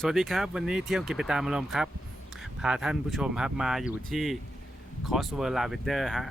สวัสดีครับ วันนี้เที่ยวกินไปตามอารมณ์ครับ พาท่านผู้ชมครับมาอยู่ที่ c o s w o r Lavender ฮะ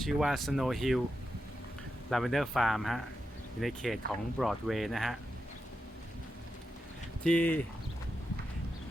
ชื่อว่า Snow Hill Lavender Farm ฮะอยู่ในเขตของ Broadway นะฮะที่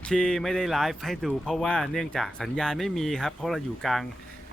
ที่ไม่ได้ไลฟ์ให้ดูเพราะว่าเนื่องจากสัญญาณไม่มีครับ เพราะเราอยู่กลาง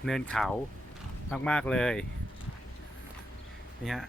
เนินเขามาก ๆ เลยนี่ฮะ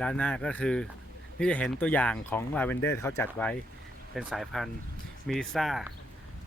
ด้านหน้าก็คือ นี่จะเห็นตัวอย่างของลาเวนเดอร์เขาจัดไว้เป็นสายพันธุ์มิลิซ่า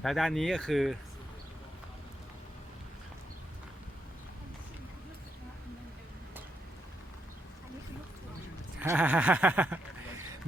และด้านนี้ก็คือ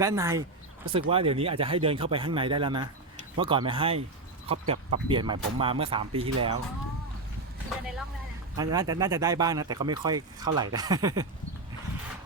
ด้านในรู้สึกว่าเดี๋ยวนี้อาจจะให้เดินเข้าไปข้างในได้แล้วนะ เมื่อก่อนไม่ให้เขาปรับปรับเปลี่ยนใหม่ผมมาเมื่อ 3 ปีที่แล้วเดินในร่องได้นะน่าจะน่าจะได้บ้างนะ แต่ก็ไม่ค่อยเท่าไหร่นะ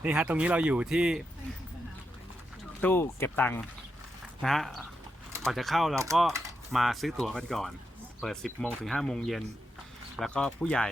นี่ฮะตรงนี้เราอยู่ที่ ตู้เก็บตังค์นะฮะก่อนจะเข้าเราก็มาซื้อตั๋วกันก่อน เปิด 10โมงถึง5โมงเย็น แล้วก็ผู้ใหญ่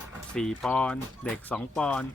4 ปอนด์เด็ก 2 ปอนด์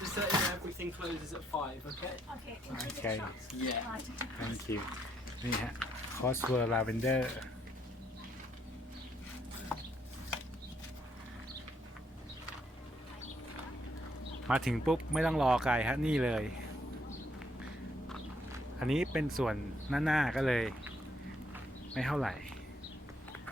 Just so you know, everything closes at five, okay? โอเคโอเค Yeah. thank you นี่ฮะ Cosworth Lavender มาถึงปุ๊บ ไม่ต้องรอไกลฮะ นี่เลย อันนี้เป็นส่วนหน้าๆก็เลย ไม่เท่าไหร่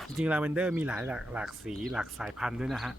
จริงๆลาเวนเดอร์มีหลายหลากหลากสีหลากสายพันธุ์ด้วยนะฮะ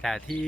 แต่ที่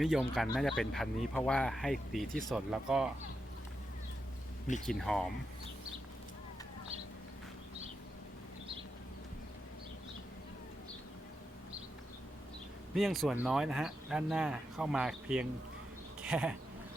นิยมกันน่าจะเป็นพันธุ์นี้เพราะว่าให้สีที่สดแล้วก็มีกลิ่นหอม นี่ยังส่วนน้อยนะฮะ ด้านหน้าเข้ามาเพียงแค่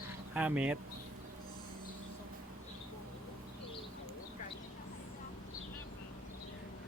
5 เมตร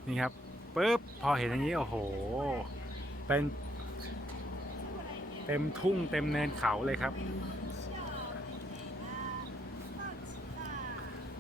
นี่ครับปุ๊บพอเห็นอย่างนี้ โอ้โห เป็น เต็มทุ่งเต็มเนินเขาเลยครับ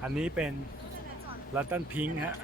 อันนี้เป็นลอนดอนพิงค์ฮะ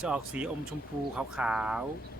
จะออกสีอมชมพูขาวๆ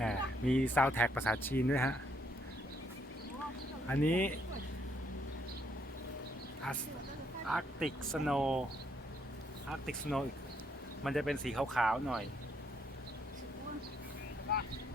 อ่ามีซาวแท็กภาษาจีนด้วยฮะ อันนี้ อาร์กติกสโนอาร์กติกสโนมันจะเป็นสีขาวๆหน่อย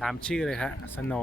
ตามชื่อเลยฮะสโน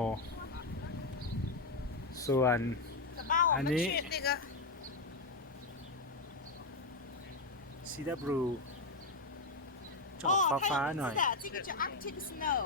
ส่วน 怎么？我安妮们去那个 ซีดาบลูจออก 哦， ฟ้า 它 ๆหน่อย 是的，这个叫 Arctic Snow，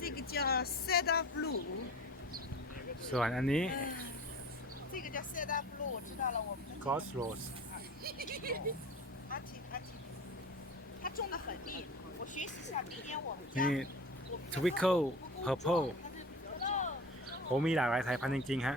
这个叫 Cedar Blue， ส่วนอันนี้ 这个叫 Cedar Blue，我知道了，我们 กอสโรส Arctic Arctic，它种的很密，我学习一下，明年我们家 นี่ 我们家 Twinkle 不够 Purple 种它是 โอ้มีหลากหลายสายพันธุ์จริง ๆ ฮะ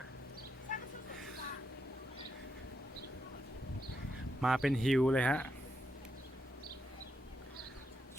มาเป็นฮิลเลยฮะ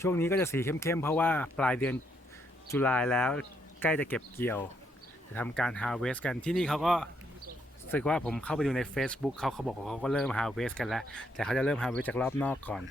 ช่วงนี้ก็จะสีเข้ม ๆ เพราะว่าปลายเดือนจุลายแล้วใกล้จะเก็บเกี่ยว จะทำการ harvest กันที่นี่เขาก็รู้ สึกว่าผมเข้าไปดูใน Facebook เขาเขาบอกว่าเขาก็เริ่ม harvest กันแล้ว แต่เขาจะเริ่ม harvest จากรอบนอกก่อน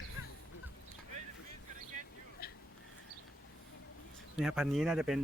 นี่ครับพันนี้น่าจะเป็น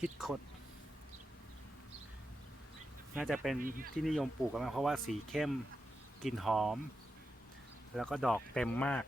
ฮิตคด น่าจะเป็นที่นิยมปลูกกันมากเพราะว่าสีเข้มกลิ่นหอม แล้วก็ดอกเต็มมาก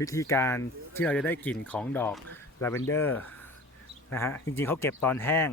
วิธีการที่เราจะได้กลิ่นของดอกลาเวนเดอร์ นะฮะจริงๆเขาเก็บตอนแห้ง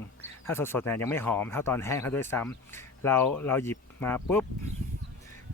ถ้าสดๆเนี่ยยังไม่หอมเท่าตอนแห้งเขาด้วยซ้ำเราเราหยิบมาปุ๊บ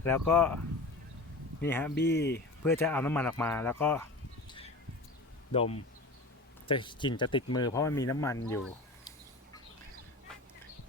แล้วก็นี่ฮะบี้เพื่อจะเอาน้ำมันออกมา แล้วก็ ดมจะกลิ่นจะติดมือ เพราะมันมีน้ำมันอยู่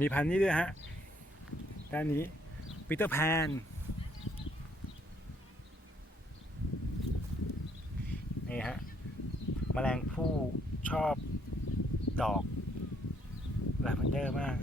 มีพันธุ์นี้ด้วยฮะด้านนี้ปีเตอร์แพนนี่ฮะแมลงผู้ชอบ ดอกลาเวนเดอร์มาก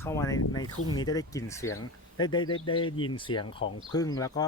เข้ามาในในทุ่งนี้จะได้กลิ่นเสียง ได้ได้ได้ได้ยินเสียงของพึ่งแล้วก็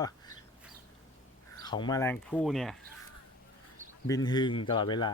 ของแมลงผู้เนี่ย บินหึงตลอดเวลา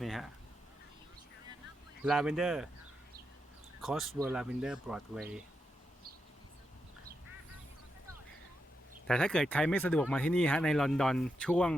นี่ฮะ Lavender Cosworth Lavender Broadway แต่ถ้าเกิดใครไม่สะดวกมาที่นี่ฮะในลอนดอนช่วง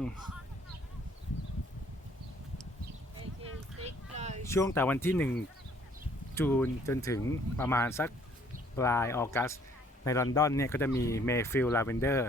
ช่วงแต่วันที่1จูนจนถึงประมาณสักปลายออกัส ในลอนดอนเนี่ยก็จะมีเมฟิลลาเวนเดอร์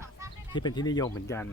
ที่เป็นที่นิยมเหมือนกัน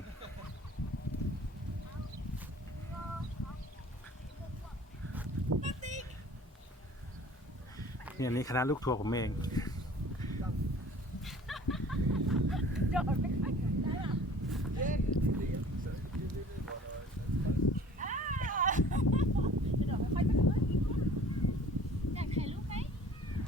เนี่ยนี่คณะลูกทัวร์ผมเองอยากถ่ายรูปไหม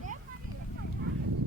เด็กมาดิถ่ายรูป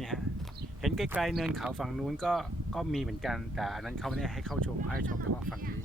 นี่ฮะเห็นไกลๆเนินเขาฝั่งนู้นก็ก็มีเหมือนกันแต่อันนั้นเขาไม่ได้ให้เข้าชมให้ชมเฉพาะฝั่งนี้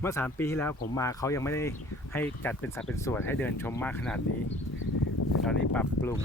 เมื่อสามปีที่แล้วผมมาเขายังไม่ได้ให้จัดเป็นสัดเป็นส่วนให้เดินชมมากขนาดนี้ ตอนนี้ปรับปรุง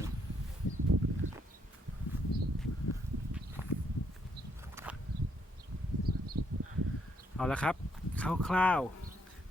เอาละครับคร่าว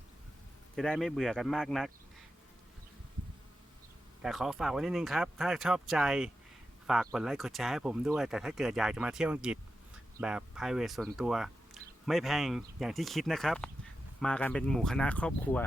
ๆจะได้ไม่เบื่อกันมากนัก แต่ขอฝากไว้นิดนึงครับ ถ้าชอบใจฝากกดไลค์กดแชร์ให้ผมด้วย แต่ถ้าเกิดอยากจะมาเที่ยวอังกฤษแบบ p r i v a t ส่วนตัว ไม่แพงอย่างที่คิดนะครับ มากันเป็นหมู่คณะครอบครัว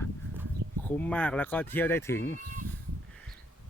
คุ้มมากแล้วก็เที่ยวได้ถึง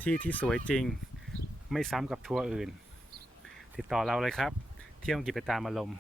ที่ที่สวยจริง ไม่ซ้ำกับทัวร์อื่น ติดต่อเราเลยครับ เที่ยวอังกฤษไปตามอารมณ์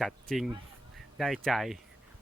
จัดจริงได้ใจ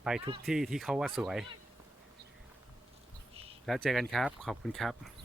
ไปทุกที่ที่เขาว่าสวย แล้วเจอกันครับ ขอบคุณครับ